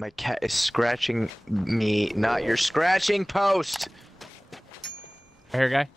My cat is scratching me, not your scratching post. Right here, guy.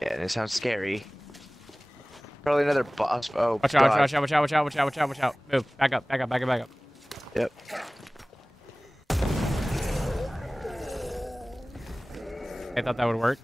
Yeah, and it sounds scary. Probably another boss. Oh, Watch out, watch out, watch out, watch out, watch out, watch out, watch out. Move. Back up, back up, back up, back up. Yep. I thought that would work.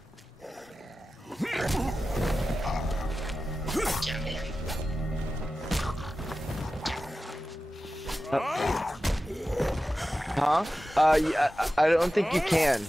Uh, I, don't think you can.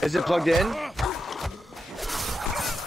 Is it plugged in?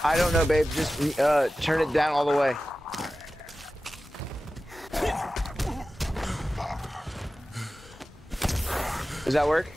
I don't know, babe. Just uh, turn it down all the way. Does that work?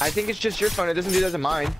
I think it's just your phone. It doesn't do that to mine.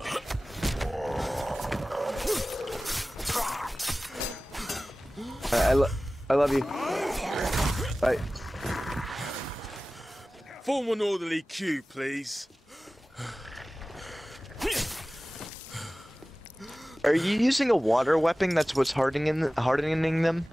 I, lo I love you. Bye. Form an orderly queue, please. Are you using a water weapon? That's what's hardening hardening them.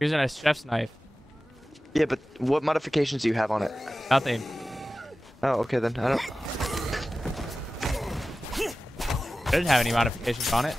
Using a chef's knife. Yeah, but what modifications do you have on it? Nothing. Oh, okay then. I don't. I didn't have any modifications on it.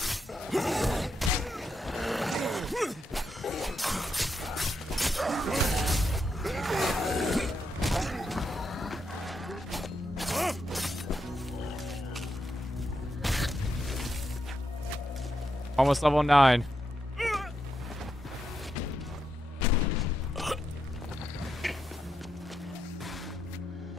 Almost level 9.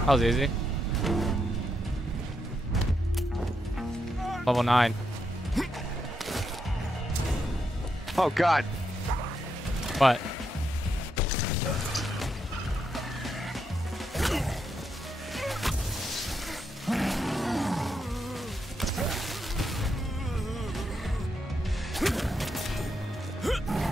That was easy. Level 9. Oh God. What?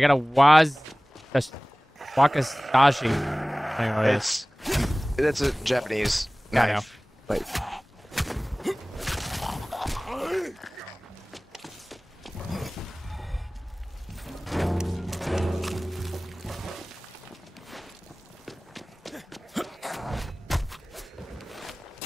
I got a Waz, Wakasashi. I don't know what it is. That's a Japanese Yeah, I know. knife.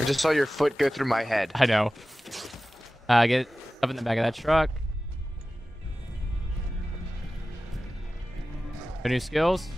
I just saw your foot go through my head. I know. Uh, get up in the back of that truck. No new skills?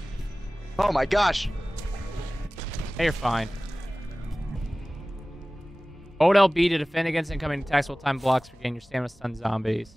Oh my gosh. Hey, you're fine. Hold LB to defend against incoming attacks while time blocks regain your stamina stun zombies.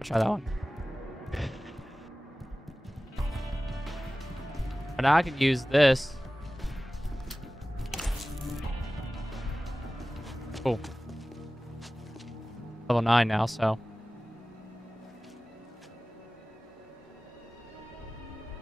I'll try that one. But now I can use this. Cool. Level 9 now, so.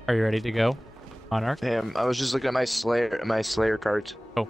Are you ready to go, Monarch? Damn, I was just looking at my Slayer, my Slayer cards. Oh.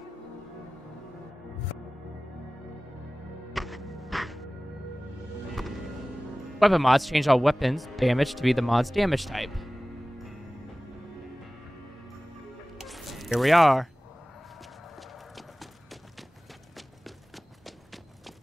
Weapon mods change all weapons damage to be the mod's damage type. Here we are.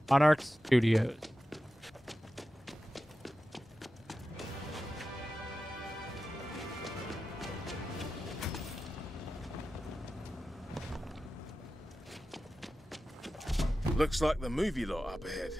Monarch Studios. Looks like the movie lot up ahead.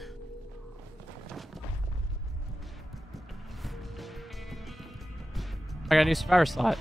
I got a new survivor slot.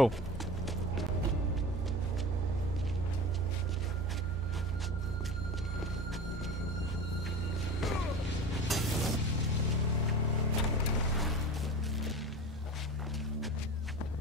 Getting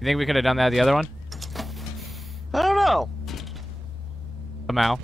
You think we could have done that the other one? I don't know. Somehow.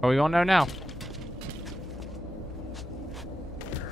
But we won't know now.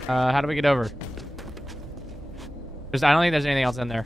Uh, how do we get over? There's, I don't think there's anything else in there.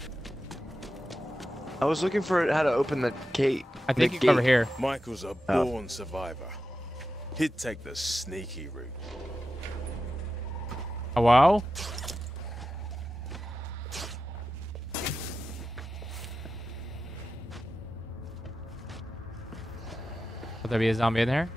I was looking for how to open the gate. I think the you come over here. Michael's a Oh. born survivor. He'd take the sneaky route. Hello? Would there be a zombie in there?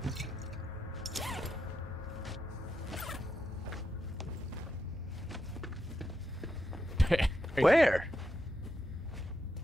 Where?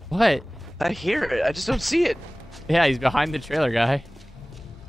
What? I hear it. I just don't see it. Yeah, he's behind the trailer guy.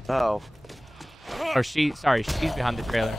Oh. Or she, sorry, she's behind the trailer.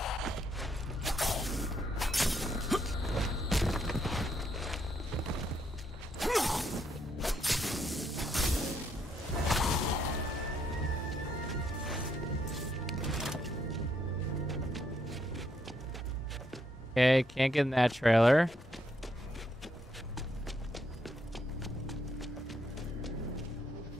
Okay, can't get in that trailer.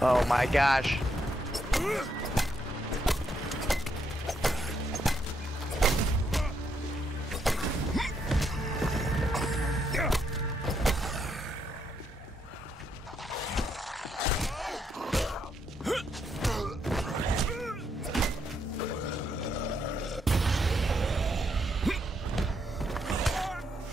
Oh my gosh.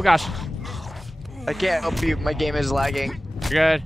Oh gosh, I can't help you. My game is lagging. you're good.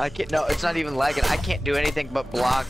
I can't. No, it's not even lagging. I can't do anything but block.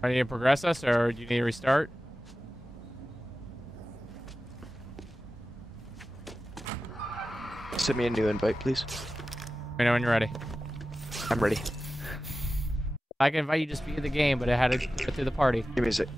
I need to progress us or do you need to restart? Send me a new invite, please. Let me know when you're ready. I'm ready. I can invite you to speak of the game, but I had to go through the party. Give me a sec.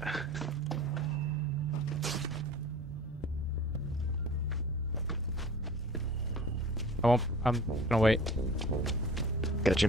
I won't. I'm gonna wait. Gotcha.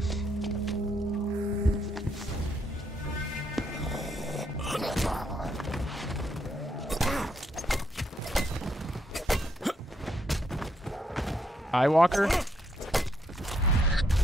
Hi, Walker.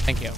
Thank you.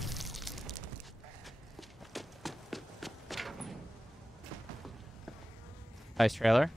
Nice trailer.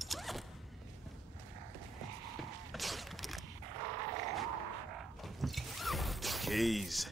Keys.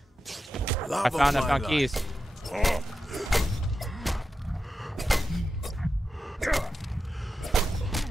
I Love found I found life. keys.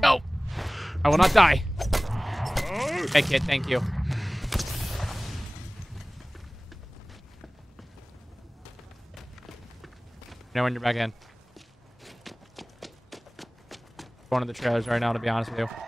No, I will not die. Hey kid, thank you. Now when you're back in. One of the trailers right now, to be honest with you.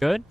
Good.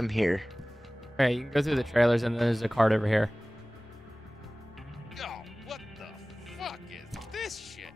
I'm here. Alright, you can go through the trailers and then there's a card over here. Oh, what the fuck is this shit?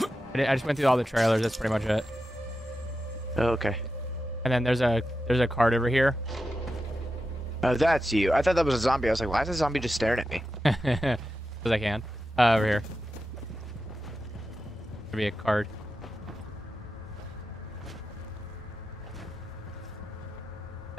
Ugh. I, just went through all the trailers. That's pretty much it. Oh, okay. And then there's a there's a card over here. Oh, that's you. I thought that was a zombie. I was like, why is a zombie just staring at me? Because I can. Uh, over here. There'll be a card.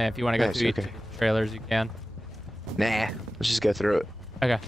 And if you want to go Nice, through each okay. of the trailers, you can. Nah, let's just go through it. Okay.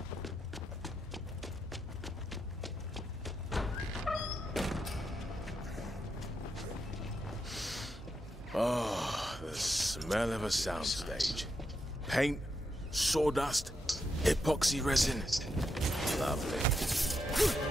Oh, the smell of a soundstage. Paint, sawdust, epoxy resin. Lovely.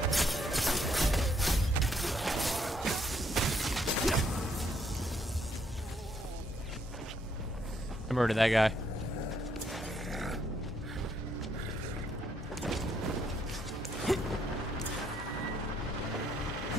I murdered that guy.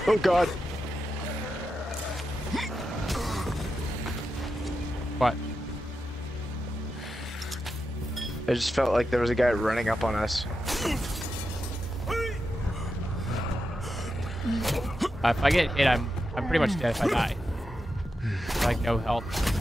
Oh god. What? I just felt like there was a guy running up on us. Uh, if I get hit, I'm I'm pretty much dead if I die. Like no health.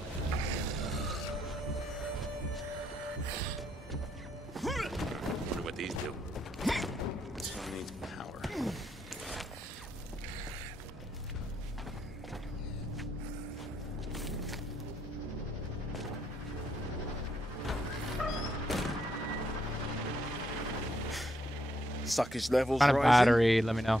Suckage levels Kind of rising. battery. Let me know.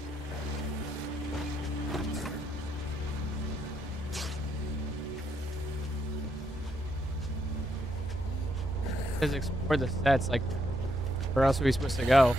Just explore the sets. Like, where else are we supposed to go?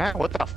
Ah, what the? F-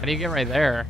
How do you get right there?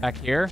Back here?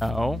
No. How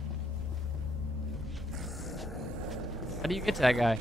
do you get to that guy?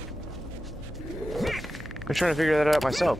I'm trying to figure that out myself.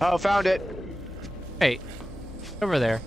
Oh, found it. Hey, over there.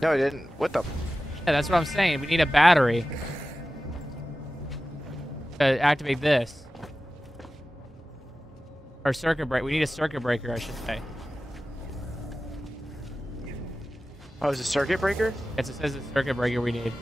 No, I didn't. What the? Yeah, that's what I'm saying. We need a battery to activate this. Or circuit break. We need a circuit breaker, I should say. Oh, is it circuit breaker? Yes, it says a circuit breaker we need.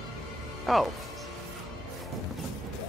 Oh,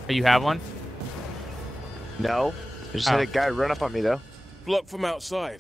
Oh, you have one? no. I just Oh. had a oh. guy run up on me though. Blocked from outside.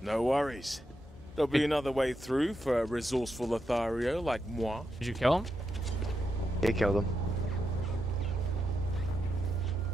No worries. There'll be another way through for a resourceful Lothario like moi. Did you kill him? He killed him.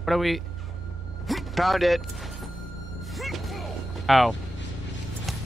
What are we? Found it. Oh.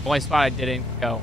Only spot I didn't go.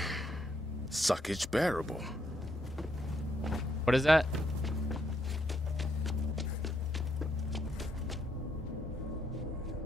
Suckage bearable. What is that?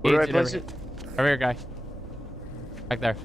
Where do I place it? here. Over here, guy. Back there.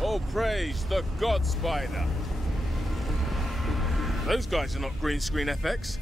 Oh, praise the God Spider. Those guys are not green screen FX.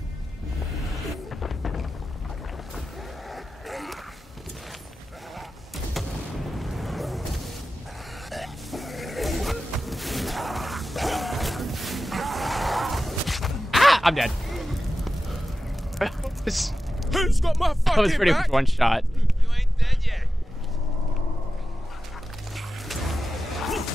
That was pretty much one shot. You ain't dead yet.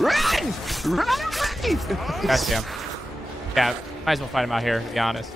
Run! Run away! That's him. Yeah, might as well fight him out here, to be honest.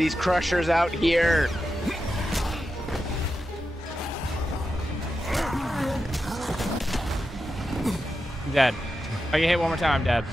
These crushers out here? I'm dead. I get hit one more time, I'm dead.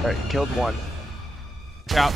Alright, killed one. Out.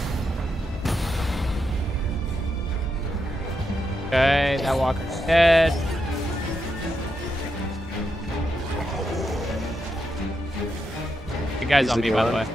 Okay, that walker's dead. The guy's He's on the me, by the way.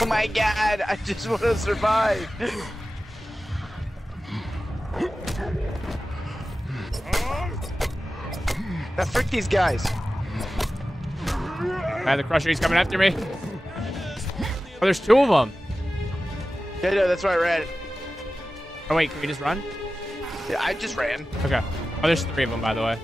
Oh my god, I just want to survive. Now frick these guys. Man, the crusher, he's coming after me. Oh, there's two of them. Yeah, no, that's why I ran. Oh, wait, can we just run? Yeah, I just ran. Okay. Oh, there's three of them, by the way.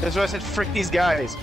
That's why I said frick these guys.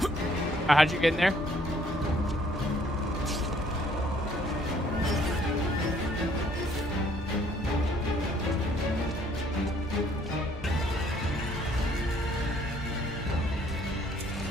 Uh, how'd you get in there?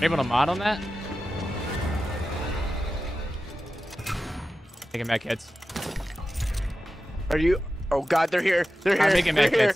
Able to mod on that? Taking back hits. Are you? Oh god, they're here. They're here. I'm making they're back here.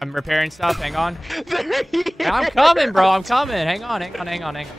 I'm repairing stuff. Hang on. They're here. I'm coming, bro. I'm coming. Hang on, hang on, hang on, hang on.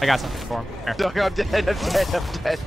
I got something for him. Here. Dog, I'm dead. I'm dead. I'm dead.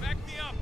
Back me up.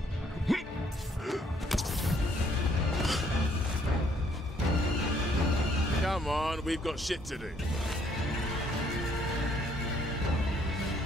Come on, we've got shit to do.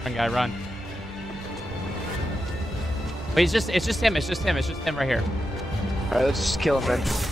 Run, guy, run. It's just it's just him. It's just him. It's just him right here. All right, let's just kill him then.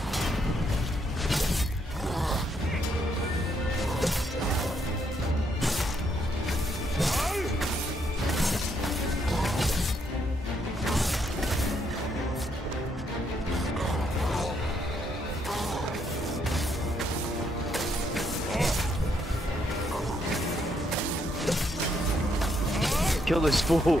Kill this fool.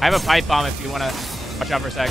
I have a pipe bomb if you want to watch out for a sec.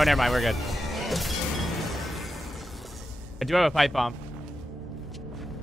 Oh, never mind. We're good. I do have a pipe bomb.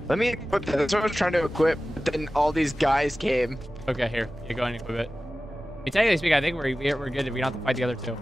Let me equip that. That's what I was trying to equip, but then all these guys came. Okay, here. You go and equip it. I mean, technically speaking, I think we're, we're good if we don't have to fight the other two.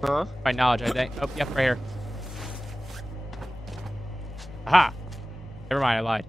Huh? By knowledge, I think. Oh, yep, right here. Aha! Never mind, I lied.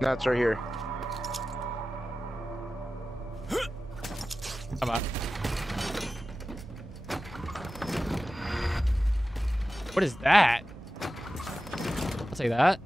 It's right here. Come on. What is that? I'll take that.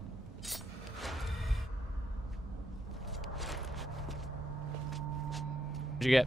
What'd you get?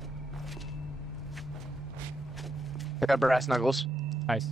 I got brass knuckles. Nice.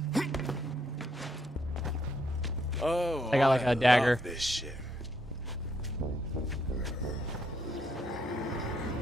Oh, I got, like, a love dagger. This shit.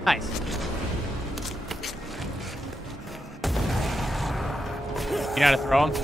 Nice. You know how to throw them?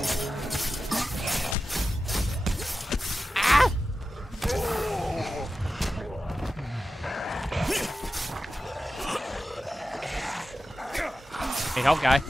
Need ah! help, guy.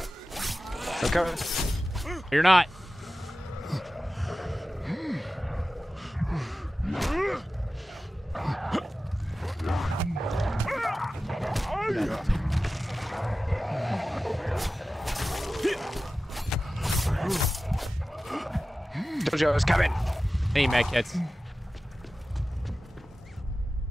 Okay. You're not. Told you I was coming. I need med kits.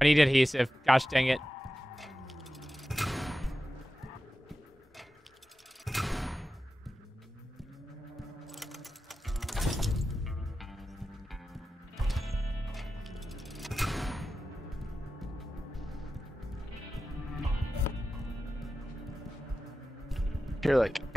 I need adhesive. Gosh dang it.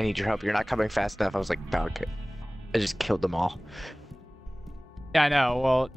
Need your help. You're not coming fast enough. I was like, okay. I just killed them all. Yeah, I know. Well,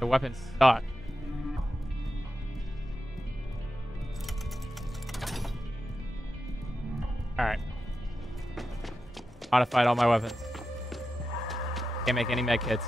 the weapons suck. All right. Modified all my weapons. Can't make any med kits.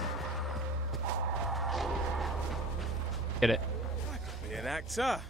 Get it. Be an actor.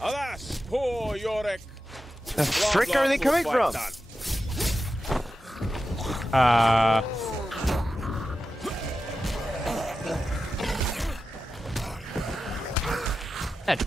Alas, poor Yorick. The frick are they coming from? Uh. Dead.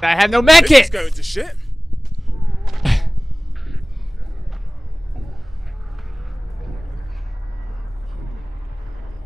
I have no med This is going to shit.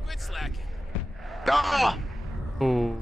Quit slacking. Ah! Ooh.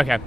Okay.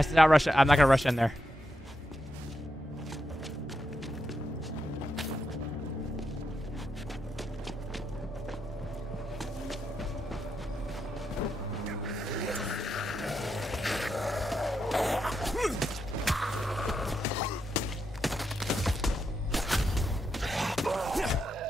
Let's not rush. I'm not gonna rush in there.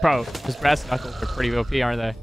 Bro, his brass knuckles are pretty OP, aren't they?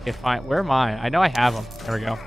Okay, fine. Where am I? I know I have them. There we go.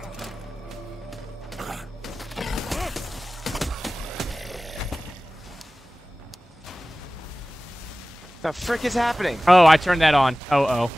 The frick is happening? Oh, I turned that on. Oh, oh.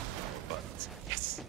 Yes.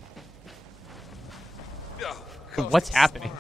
What's happening?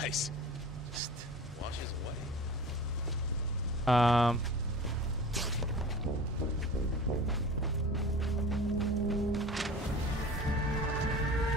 Nice. Just washes away. Um.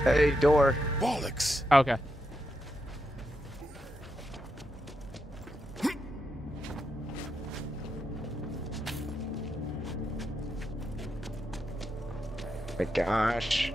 Hey, door. Bollocks. Okay. Gosh.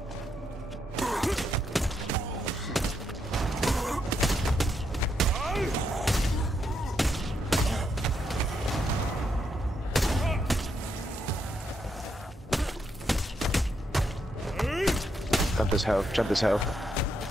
Jump this hoe. Jump this hoe.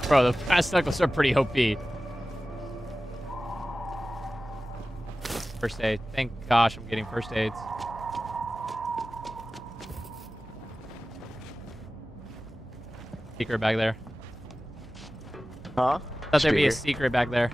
Bro, the fast knuckles are pretty OP. First aid. Thank gosh I'm getting first aids. Secret back there. Huh? Thought there'd be a secret back there.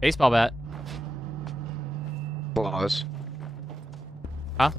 Baseball bat. Claws. Huh?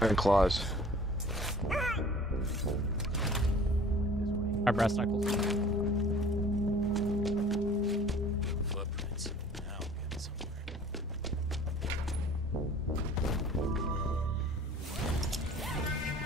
And claws. My brass knuckles.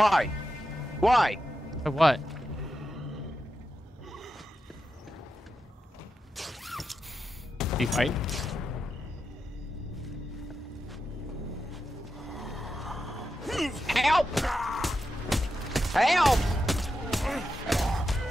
Why? Why? What? You fight? Help! Help!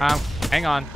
Um, hang on. I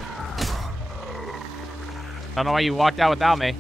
Don't know why you walked out without me.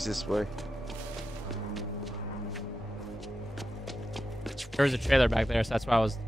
He's this way. There was a trailer back there, so that's why I was.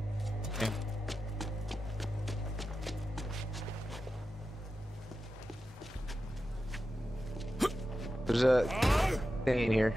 There's a thing in here.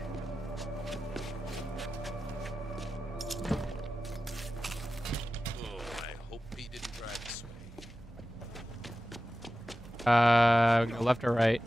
I hope he didn't drive this way. Uh, left or right?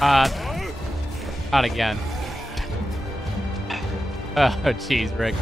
Uh, not again. Oh, jeez, Rick.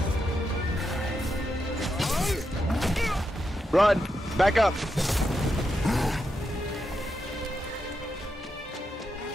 Run! Back up!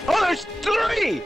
Oh, there's three!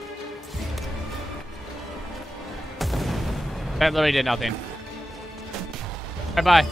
That literally did nothing. Bye bye.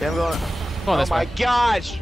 Yeah, I'm going. Go Oh my gosh!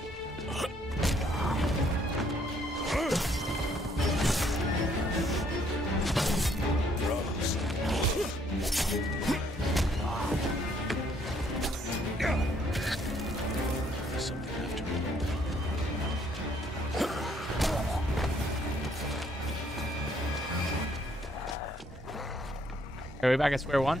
Are we back at square one?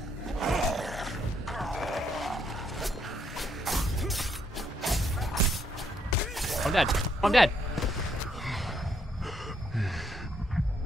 I'm dead. I'm dead.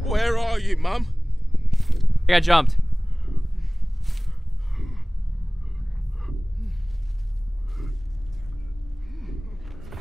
Where are you, Mum? I got jumped.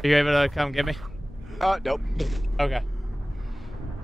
Are you able to come get me? Oh, nope. Okay.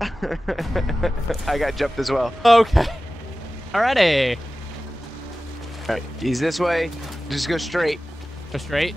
I got jumped as well. Okay. Alrighty. Alright, he's this way. Just go straight. Go straight.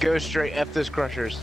Go straight. F those crushers.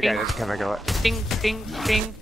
Ding, ding, That guy ding, doesn't come back out. ding, ding, ding.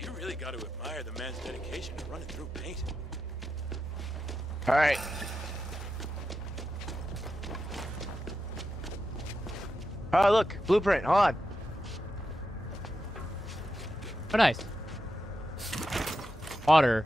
You really got to admire the man's dedication to running through paint. Alright. Oh, look. Blueprint. Hold on. Oh, nice. Water.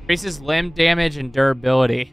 Increases limb damage and durability.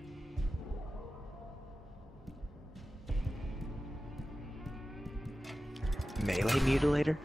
Melee mutilator?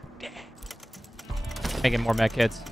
Making more med kits.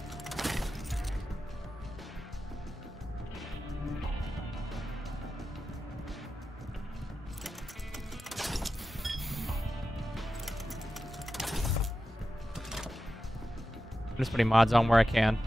Just putting mods on where I can.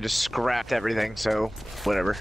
I just scrapped everything, so whatever.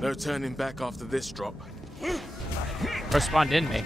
No turning back after this drop. Respond in me.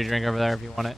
Energy drink over there if you want it.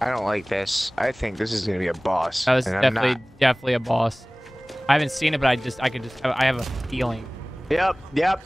I don't like this. I think this is gonna be a boss. That was definitely definitely a boss. I haven't seen it, but I just I could just I have a feeling. Yep, yep.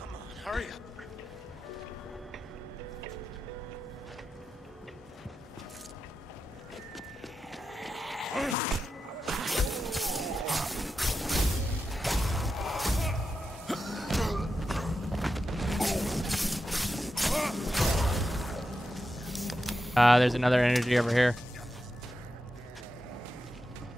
There's another energy over here.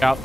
Yep.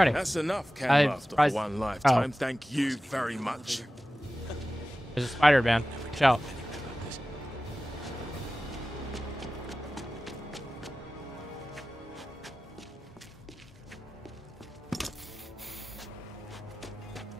Alrighty. That's enough, Cam I'm Master, for surprised- one oh. lifetime. Thank you very much. There's a spider, man. Watch out.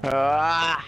Ah!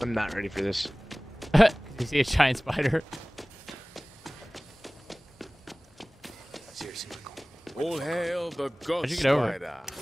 I'm not ready for this. you see a giant spider? Seriously, Michael. All hail the God How'd you get over? Spider.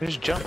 Just jump.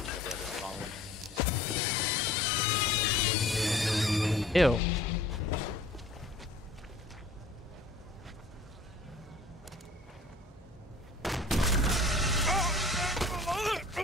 Ew.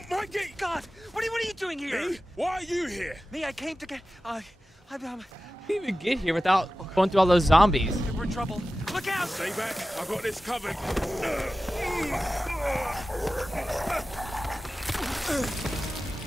Mikey! God, what are, what are you doing here? Me? Why are you here? Me, I came to get. Uh, I'm, um, How you even get here without going through all those zombies? we're in trouble. Look out! Stay back. I've got this covered.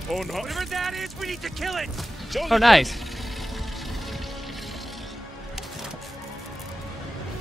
Or no. Whatever that is, we need to kill it. Jolly Oh, nice.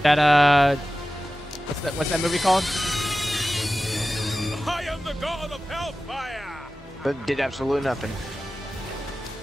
That uh, what's that? What's that movie called? I am the god of hellfire. That did absolutely nothing.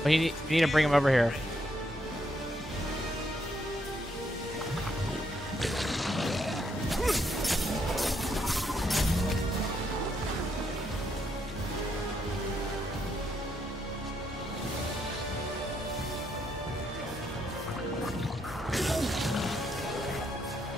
We need, you need to bring him over here.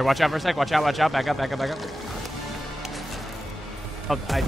Here, watch out for a sec. Watch out, watch out. Back up, back up, back up. Oh, I...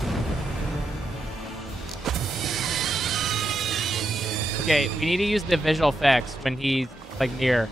Okay, we need to use the visual effects when he's, like, near.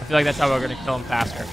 I feel like that's how we're gonna kill him faster.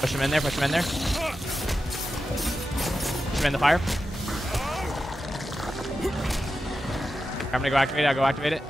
Push him in there, push him in there. Push him in the fire. I'm gonna go activate it, I'll go activate it.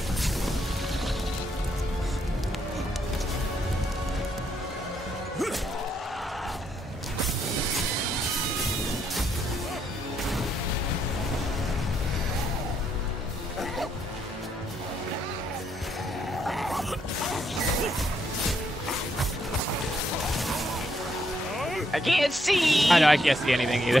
Can't see. I know, I can't see anything either.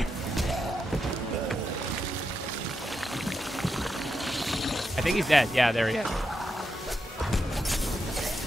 I think he's dead. Yeah, there he is.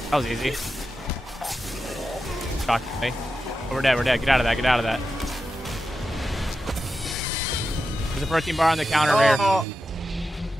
That was easy. Shockingly. Oh, we're dead, we're dead. Get out of that, get out of that. There's a protein bar on the counter over here. Oh.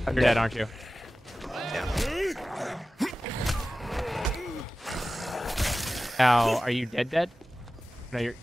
You're dead, aren't you? Now, are you dead dead? No, you're...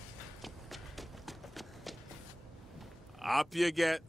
Up you get.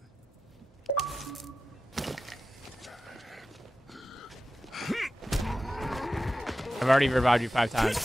I've already revived you five times.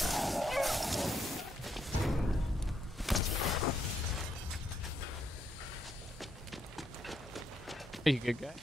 Are you good guy?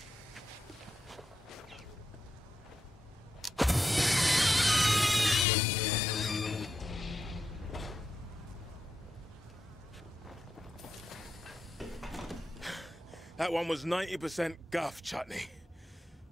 That one was 90% guff chutney.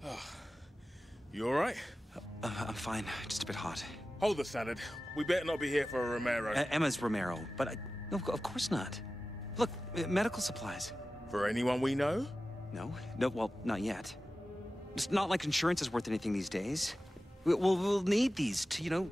Oh. You all right? Uh, I'm fine. Just a bit hot. Hold the salad. We better not be here for a Romero. Uh, Emma's Romero, but I, no, of course not. Look, uh, medical supplies. for anyone we know? No, no, well, not yet. It's not like insurance is worth anything these days. We, we'll, we'll need these to, you know,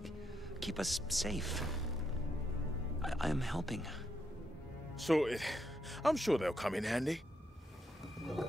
keep us safe. I, I am helping. Sorted. I'm sure they'll come in handy.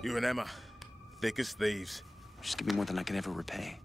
You and Emma, thick as thieves. Just give me more than I can ever repay.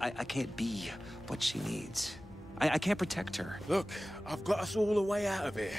I, I can't be what she needs. I, I can't protect her. Look, I've got us all the way out of here.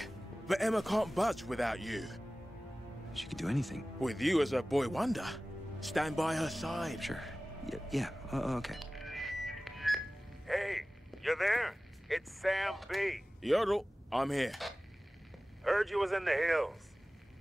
But Emma can't budge without you. She can do anything. With you as her boy wonder, stand by her side. Sure. Yeah, yeah. Uh, okay. Hey, you there? It's Sam B. Yodel, I'm here. Heard you was in the hills.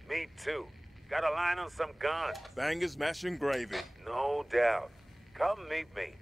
Me too. Got a line on some guns. Bangers, mash, and gravy. No doubt. Come meet me.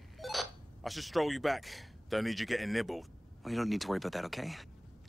I should stroll you back. Don't need you getting nibbled. Well, you don't need to worry about that, okay?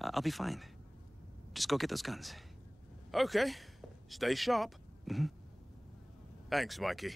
Uh, I'll be fine. Just go get those guns. Okay. Stay sharp. Mm-hmm. Thanks, Mikey.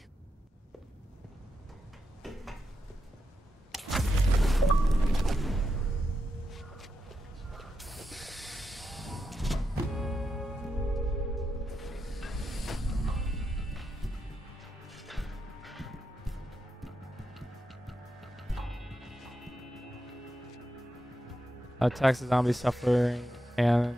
Attacks the zombie suffering and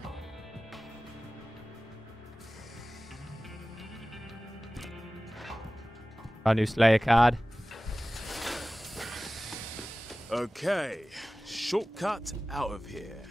a new Slayer card. Okay. Shortcut out of here.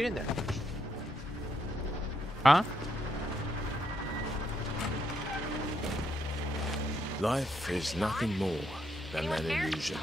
Get in there. Huh? Life is nothing more than an illusion.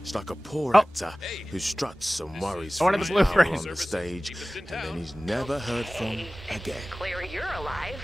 It's like a poor Oh. actor who struts and worries for his the blue hour on the stage, and then he's never heard from again. Clear you're alive.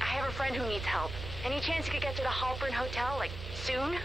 I have a friend who needs help. Any chance you could get to the Halperin Hotel, like, soon?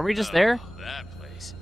Are we just there? Oh, that place.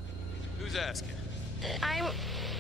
Who's asking? I'm...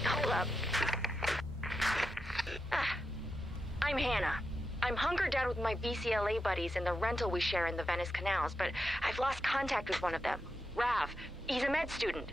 Hold up. Ah. I'm Hannah. I'm hunkered down with my BCLA buddies in the rental we share in the Venice canals, but I've lost contact with one of them. Rav. He's a med student.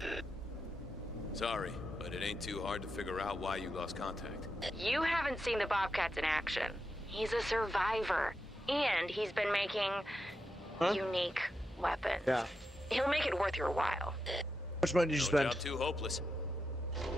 Sorry, but it ain't too hard to figure out why you lost contact. You haven't seen the Bobcats in action. He's a survivor. And he's been making unique weapons. Yeah. He'll make it worth your while. How much money did you No spend? job too hopeless.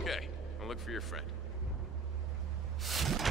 Okay, I'll look for your friend. Okay.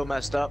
Still messed up.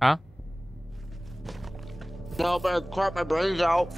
Huh? No, but I crap my brains out.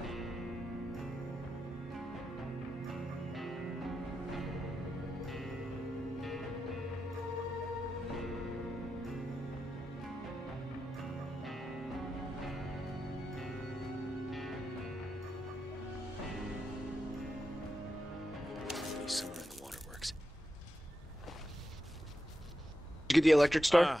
Get the electric star? Ah,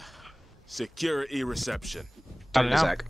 security reception. I don't know. Zach.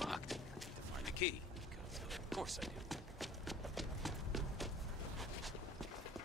Locked. Find the key. Of course I do.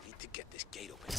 Need to get this gate open.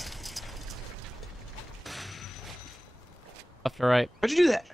Left or right? How'd you do that?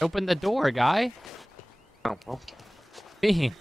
Open the door, guy. Oh, well.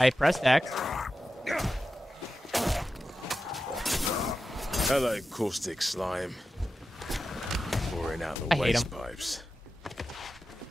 I pressed X. Hello, caustic slime. Pouring out the I hate 'em. waste pipes.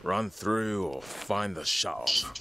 Run through or find the shut off.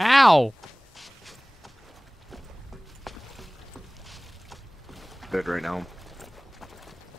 Ow! Good right now.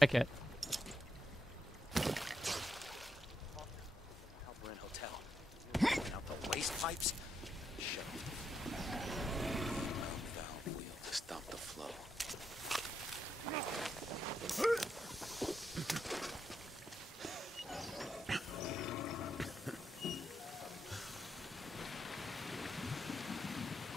Pick it. Halperin Hotel. Pouring out the waste pipes? Shit. Valve wheel to stop the flow.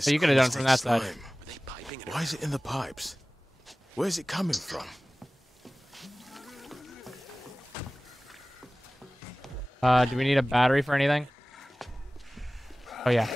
This Oh, you could've done it from that side. slime, Are they piping it? Why is it in the pipes? Where's it coming from? Uh, do we need a battery for anything? Oh yeah.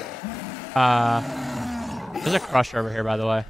Uh, there's a crusher over here, by the way.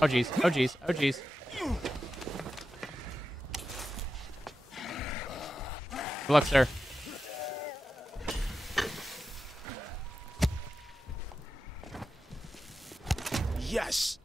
Oh jeez. Oh jeez. Oh jeez. Good luck, sir. Yes!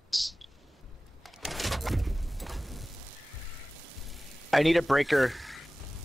I need a breaker.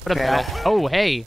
What a Panel. bad. Oh hey.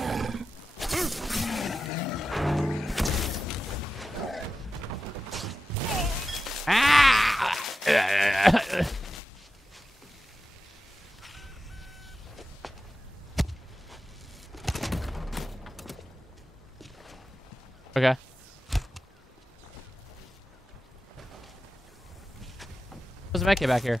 What's the mech back here?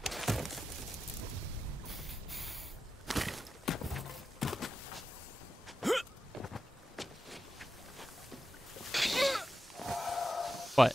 What?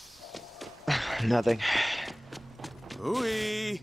Nothing. Ooey!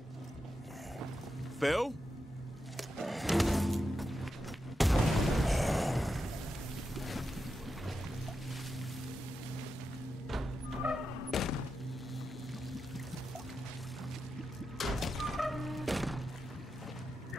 Phil?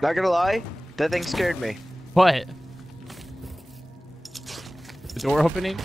Not gonna lie, that thing scared me. What? The door opening?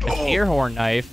An oh. ear horn knife.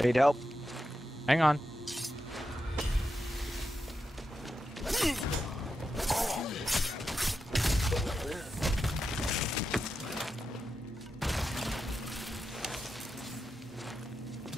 I need help. Hang on.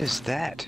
Is that?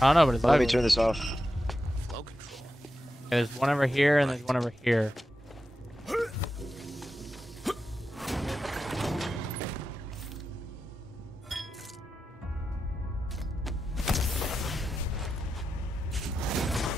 I don't know, but it's Let me turn this off. Flow control. Okay, there's one over here and there's one over here.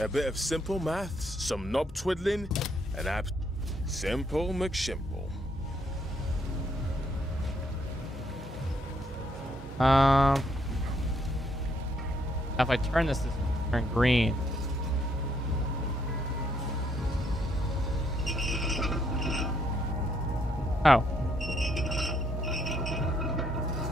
A bit of simple maths, some knob twiddling, and ab simple McShimple. Um, if I turn this, this turn green. Oh.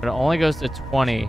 But it only goes to 20.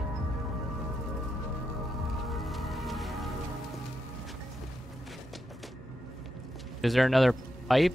Is there another pipe?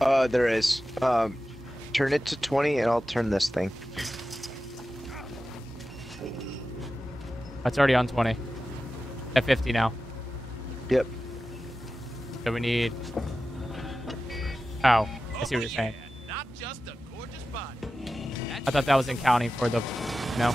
Uh, there is. Um, turn it to 20 and I'll turn this thing. That's already on 20. At 50 now. Yep. So we need. Oh, I see what you're saying. I thought that was in county for the, no.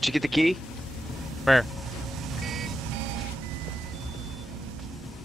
Did you get the key? Where?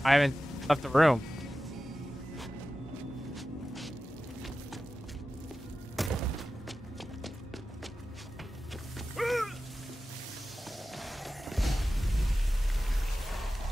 I haven't left the room.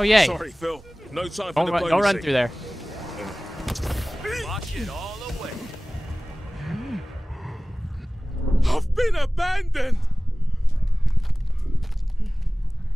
Oh yay! Sorry, Phil. No time for Don't run, don't run through there. Watch it all away. I've been abandoned.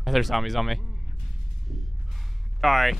There's zombies on me. Sorry.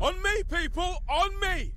On me, people. On me.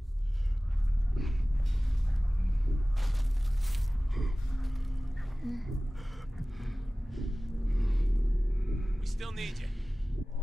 We still need you.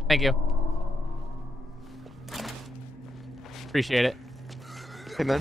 Thank you. Appreciate it. Hey, man.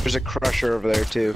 There's a crusher over there, too.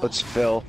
Let's fill.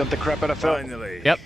Jump the crap out of Phil. Finally. Yep.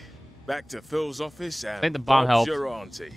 Back to Phil's office and think the bomb Bob's helped. your auntie.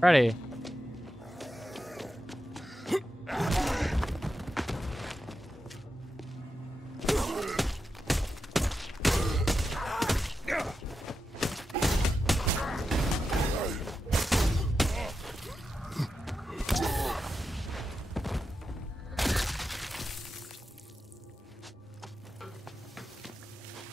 Ready.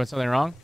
Doing something wrong?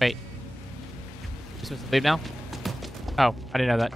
Wait. You supposed to leave now? Oh, I didn't know that.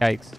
Yikes.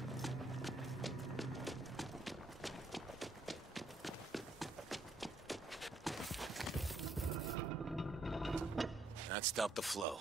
That stopped the flow.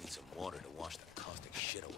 Need some water to wash that caustic shit away.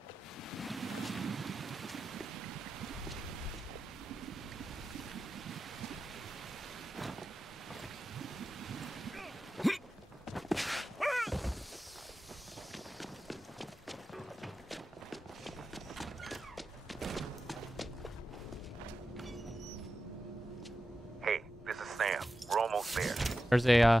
Hey, this is Sam. We're almost there. There's a, uh,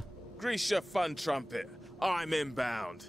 your fun trumpet. I'm inbound.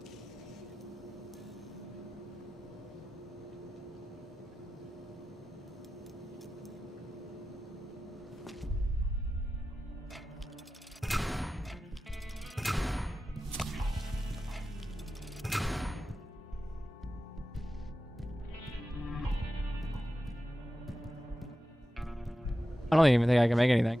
Don't even think I can make anything.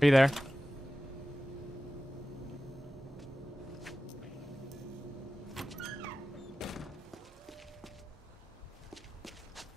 Are you there?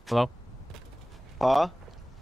Hello? Huh?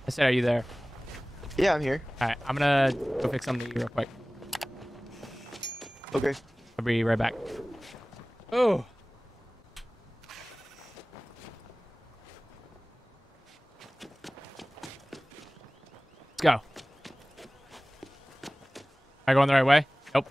I said, are you there? Yeah, I'm here. Alright, I'm gonna go fix something real quick. Okay. I'll be right back. Oh. I going the right way? Nope.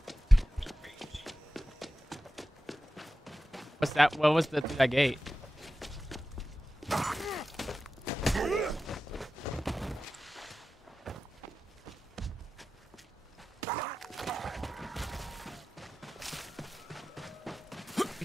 What's that? What was the that gate?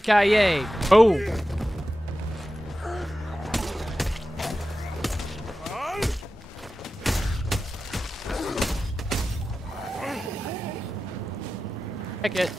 Yippee-ki-yay. Boom. It.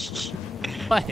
What?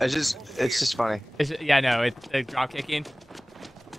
It's just, it's just funny. Is it, yeah, no, it's uh, drop kicking.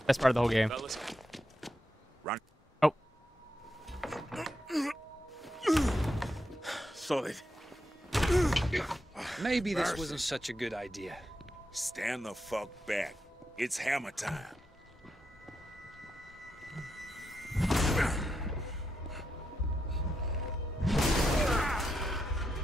That's part of the whole game. Run. Oh, Solid. Maybe this wasn't such a good idea. Stand the fuck back. It's hammer time.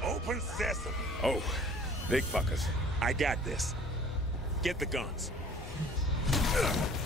Open sesame. Oh, big fuckers. I got this. Get the guns.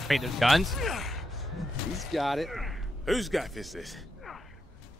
wait, there's guns? He's got it. Whose guy is this?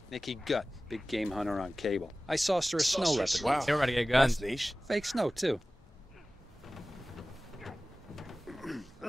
Nicky Gut, big game hunter on cable. I sauced her a snow leopard. Wow. They were about get That's guns. niche. Fake snow, too.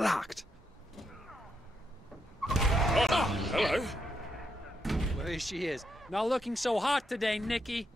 Locked. Hello. Well, here she is. Not looking so hot today, Nicky.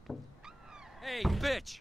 Hey, bitch.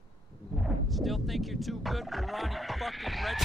Still think you're too good for Ronnie fucking Red?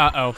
Uh oh.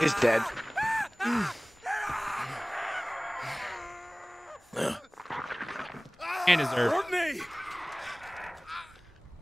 He's dead. And deserved.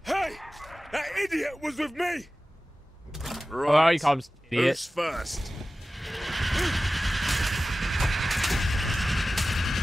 Rodney! Hey! That idiot was with me! Oh, he comes. idiot. Who's first?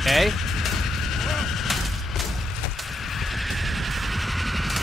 Okay.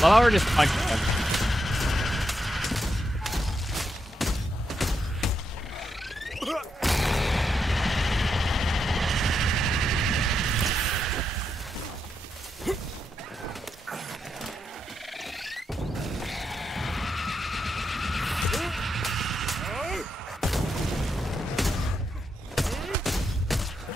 Love how we're just punching him.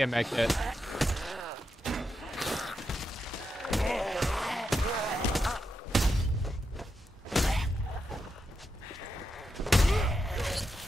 Can't make it.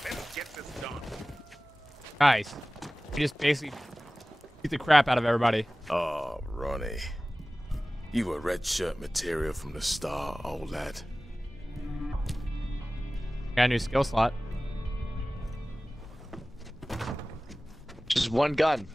Let's get this done. Nice. We just basically beat the crap out of everybody. Oh, Ronnie. You were red shirt material from the start, old lad. Got a new skill slot. Just one gun.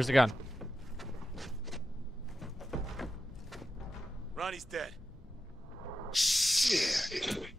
Where's the gun? Ronnie's dead. Shit.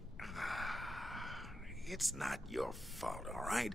It's not your fault, all right?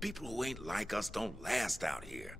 People who ain't like us don't last out here.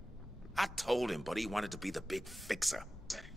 I told him, but he wanted to be the big fixer.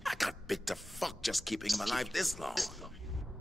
I got bit to fuck just keeping him alive this long.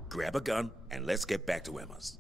Grab a gun and let's get back to Emma's.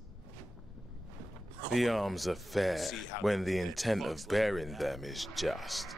The arms are fair when the the intent of bearing them is just.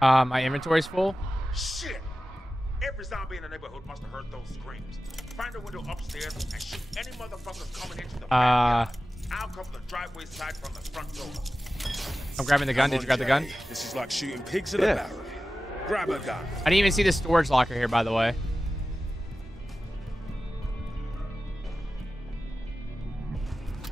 Uh, my inventory's full. Shit! Every zombie in the neighborhood must have heard those screams. Find a window upstairs and shoot any motherfuckers coming into the Uh, backyard. I'll cover the driveway side from the front door. I'm grabbing the gun. Did you grab the gun? This is like shooting pigs in Yeah. a barrel. Grab a gun. I didn't even see the storage locker here, by the way.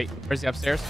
Wait, where's the upstairs?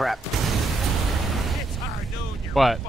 Crap. What?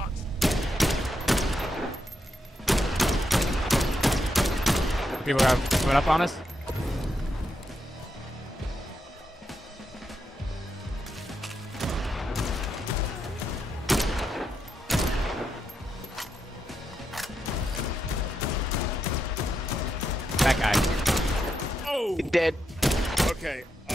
People are coming up on us.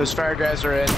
Those fire guys are in.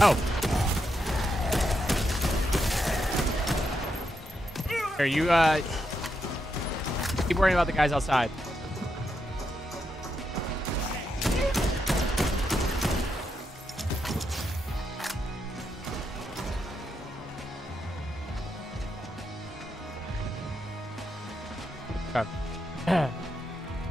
Oh. Here, you, uh... Keep worrying about the guys outside.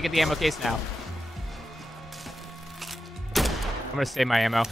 Can't get the ammo case now. I'm gonna save my ammo.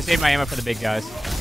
Save my ammo for the big guys.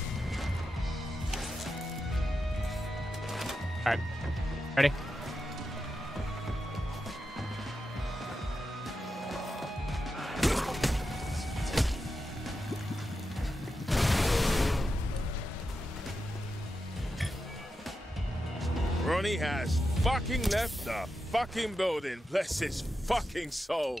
Has fucking left the fucking building. Bless his fucking soul.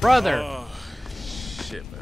Brother! Oh, shit, man.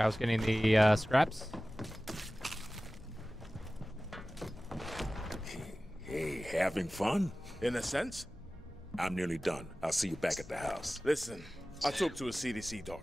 I was getting the uh, scraps. Hey, having fun? In a sense. I'm nearly done. I'll see you back at the house. Listen, I talked to a CDC doc.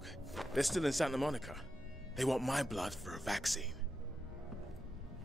They're still in Santa Monica. They want my blood for a vaccine.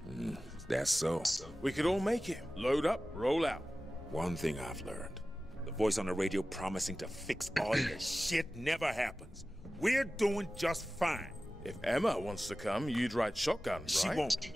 Mm, that's so. We could all make it. Load up, roll out. One thing I've learned. The voice on the radio promising to fix all your shit never happens. We're doing just fine. If Emma wants to come, you'd ride shotgun, She won't.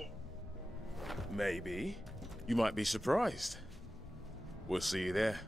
Maybe. You might be surprised. We'll see you there.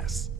Ass.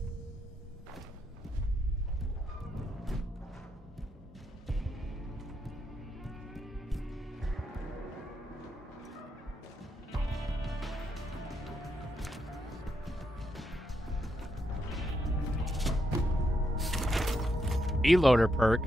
Reloader perk.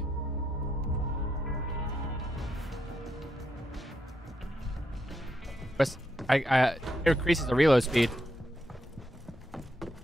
I, I it increases the reload speed.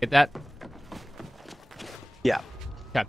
Get that? Yeah. Okay.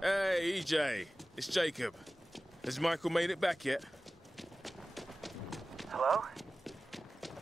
Hey, EJ. It's Jacob. Has Michael made it back yet? Hello?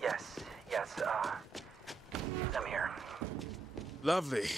Yes, yes, uh, I'm here. Lovely.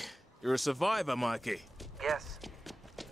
You're a survivor, Mikey. Yes,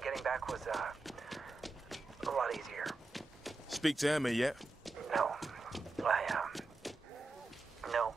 getting back was, uh, a lot easier. Speak to Emma yet? No, I, um, no,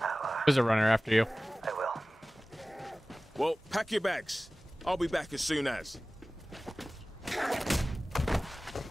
I'll, uh, There's a runner after you. I will. Well, pack your bags. I'll be back as soon as.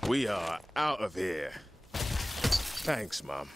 We are out of here. Thanks, Mom.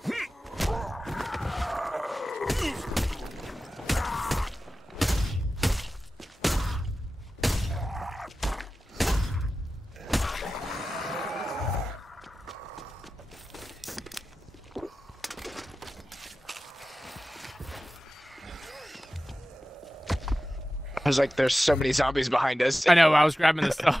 Was like, there's so many zombies behind us. I know. I was grabbing the stuff.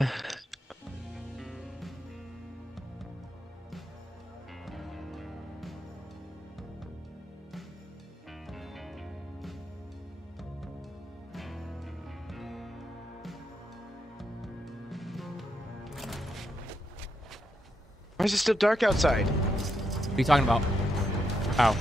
Why is it still dark outside? What are you talking about? Oh.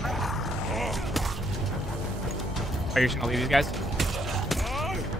Are you just gonna leave these guys?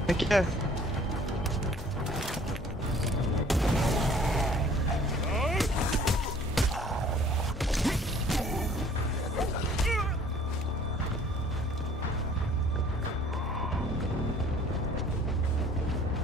Heck yeah.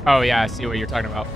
Oh yeah, I see what you're talking about.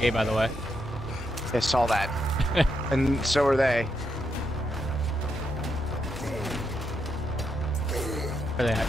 A by the way. I saw that. and so are they. Where they at?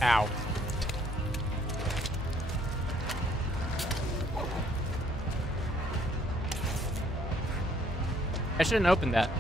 Ow. I shouldn't open that.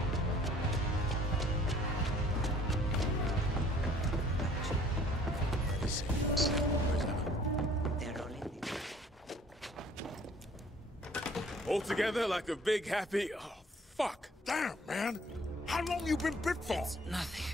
Like a big happy. Oh, fuck. Damn, man. How long you been bit for? Nothing.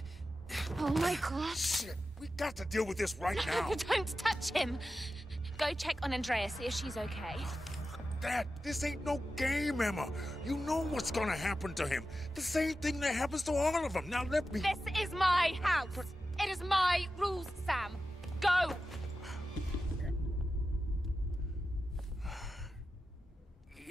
Oh my god. Shit, we got to deal with this right now. Don't touch him. Go check on Andrea, see if she's okay. Oh, Dad, this ain't no game, Emma. You know what's gonna happen to him. The same thing that happens to all of them. Now let me. This is my house. It is my rules, Sam. Go.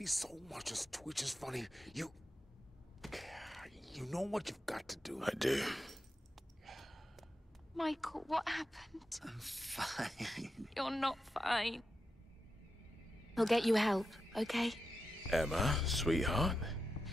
If he so much as twitches funny, you. You know what you've got to do. I do. Michael, what happened? I'm fine. You're not fine. I'll get you help, okay? Emma, sweetheart.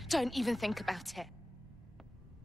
Don't even think about it.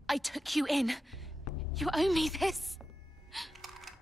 I took you in. You owe me this.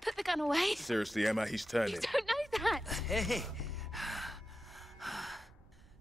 Put the gun away. Seriously, Emma, he's turning. You don't know that. Hey.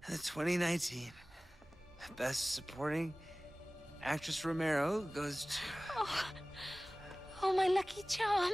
The 2019 Best Supporting Actress Romero goes to. Oh, oh my lucky charm.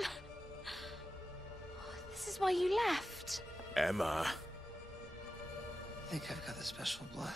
This is why you left. Emma. I think I've got the special blood.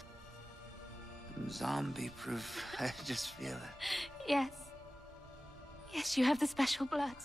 I'm zombie proof. I just feel it. Yes. Yes, you have the special blood.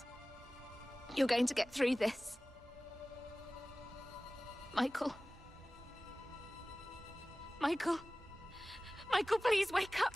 You're going to get through this. Michael. Michael. Michael, please wake up.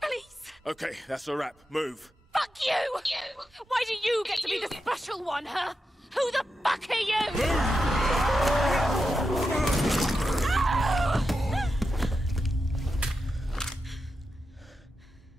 Please. Okay, that's a wrap. Move. Fuck you! Why do you get to be the special one, huh? Who the fuck are you?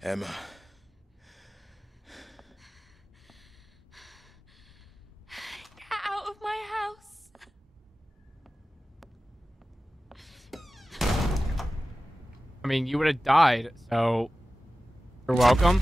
Emma. Get out of my house. I mean, you would have died, so you're welcome.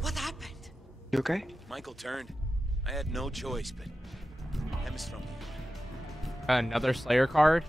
What happened? You okay? Michael turned. I had no choice, but Emma's from uh, Another Slayer card.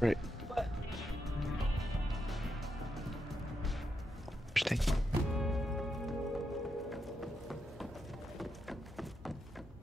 Right. Interesting.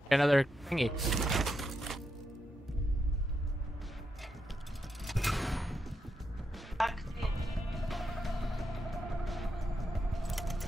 Another thingy.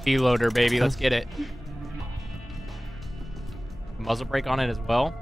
Deloader, baby. Let's get it. Muzzle brake on it as well.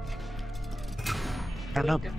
I don't know.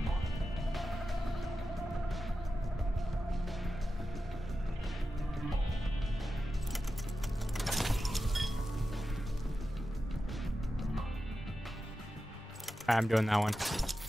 I'm doing that one.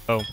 Oh.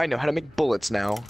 I know how to make bullets now.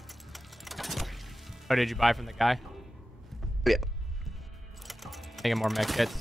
Oh, did you buy from the guy? Yeah. Making more med kits.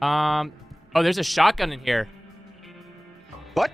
Um. Oh, there's a shotgun in here. What?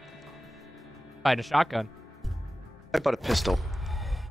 I had a shotgun. I bought a pistol.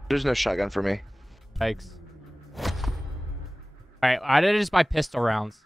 There's no shotgun for me. Yikes. Alright, I did I just buy pistol rounds?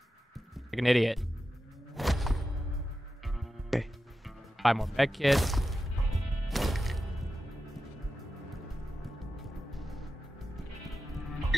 Like an idiot. Buy more med kits.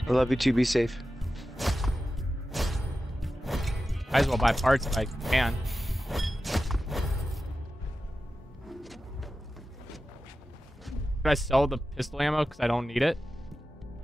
I love you too. Be safe. Might as well buy parts if I can. Should I sell the pistol ammo because I don't need it?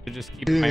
To just keep it in my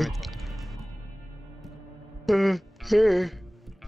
inventory. Uh,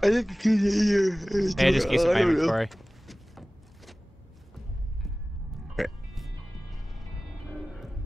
I think Hey, just keep it in my inventory. Okay.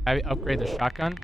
I upgrade the shotgun.